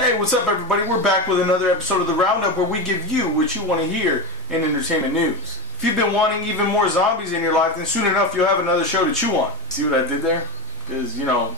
Hey, what's up, everybody? We're back with another episode of the Roundup where we give you what you want to hear in entertainment news. If you've been wanting even more zombies in your life, then soon enough you'll have another show to chew on. See what I did there? Because, you know,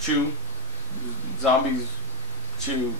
chew, zombies, chew,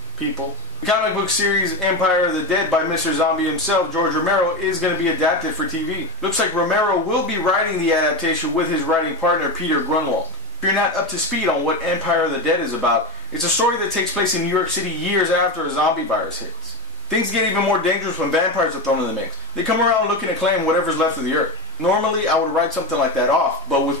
people. The comic book series Empire of the Dead by Mr. Zombie himself, George Romero, is going to be adapted for TV. Looks like Romero will be writing the adaptation with his writing partner Peter Grunwald. If you're not up to speed on what Empire of the Dead is about, it's a story that takes place in New York City years after a zombie virus hits. Things get even more dangerous when vampires are thrown in the mix. They come around looking to claim whatever's left of the earth. Normally, I would write something like that off, but with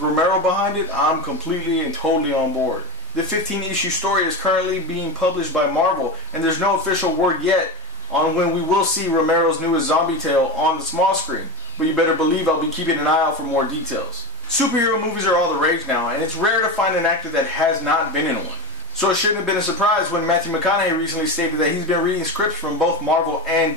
Romero behind it, I'm completely and totally on board. The 15 issue story is currently being published by Marvel, and there's no official word yet on when we will see Romero's newest zombie tale on the small screen, but you better believe I'll be keeping an eye out for more details. Superhero movies are all the rage now, and it's rare to find an actor that has not been in one. So it shouldn't have been a surprise when Matthew McConaughey recently stated that he's been reading scripts from both Marvel and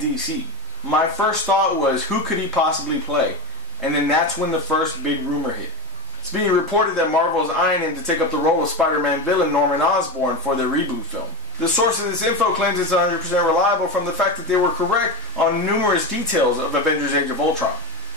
DC. My first thought was, who could he possibly play? And then that's when the first big rumor hit. It's being reported that Marvel is eyeing him to take up the role of Spider-Man villain Norman Osborn for their reboot film. The source of this info claims it's 100% reliable from the fact that they were correct on numerous details of Avengers Age of Ultron.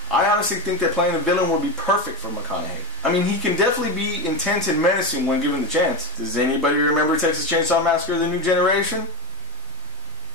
I honestly think that playing a villain would be perfect for McConaughey. I mean, he can definitely be intense and menacing when given the chance. Does anybody remember Texas Chainsaw Massacre The New Generation?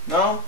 No?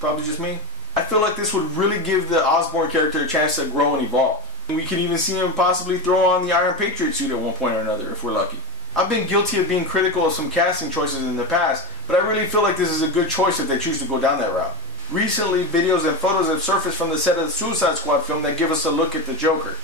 Probably just me. I feel like this would really give the Osborn character a chance to grow and evolve. We could even see him possibly throw on the Iron Patriot suit at one point or another if we're lucky. I've been guilty of being critical of some casting choices in the past, but I really feel like this is a good choice if they choose to go down that route. Recently, videos and photos have surfaced from the set of the Suicide Squad film that give us a look at the Joker.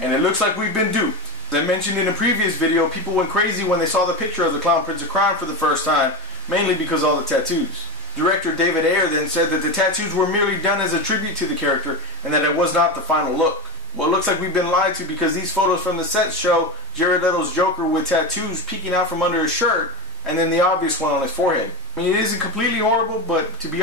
And it looks like we've been duped. As I mentioned in a previous video, people went crazy when they saw the picture of the Clown Prince of Crime for the first time, mainly because of all the tattoos. Director David Ayer then said that the tattoos were merely done as a tribute to the character and that it was not the final look. Well, it looks like we've been lied to because these photos from the set show Jared Leto's Joker with tattoos peeking out from under his shirt and then the obvious one on his forehead. I mean, it isn't completely horrible, but to be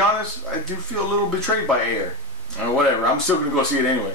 honest, I do feel a little betrayed by Ayer. Or uh, whatever, I'm still going to go see it anyway.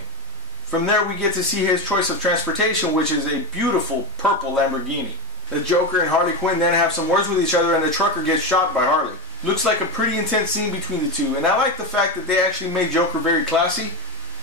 From there, we get to see his choice of transportation, which is a beautiful purple Lamborghini. The Joker and Harley Quinn then have some words with each other, and the trucker gets shot by Harley. Looks like a pretty intense scene between the two, and I like the fact that they actually made Joker very classy,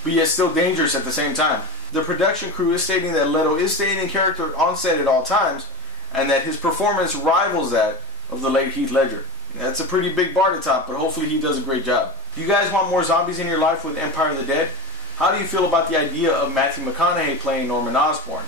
but yet still dangerous at the same time. The production crew is stating that Leto is staying in character on set at all times, and that his performance rivals that of the late Heath Ledger. That's a pretty big bar to top, but hopefully he does a great job. Do you guys want more zombies in your life with Empire of the Dead? How do you feel about the idea of Matthew McConaughey playing Norman Osborn?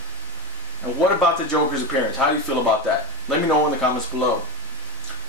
And what about the Joker's appearance? How do you feel about that? Let me know in the comments below.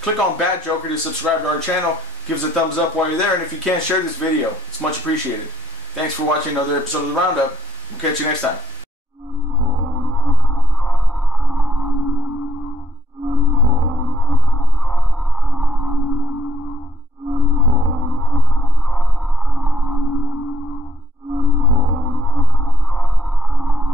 Click on Bat Joker to subscribe to our channel. Give us a thumbs up while you're there, and if you can, share this video. It's much appreciated. Thanks for watching another episode of The Roundup. We'll catch you next time.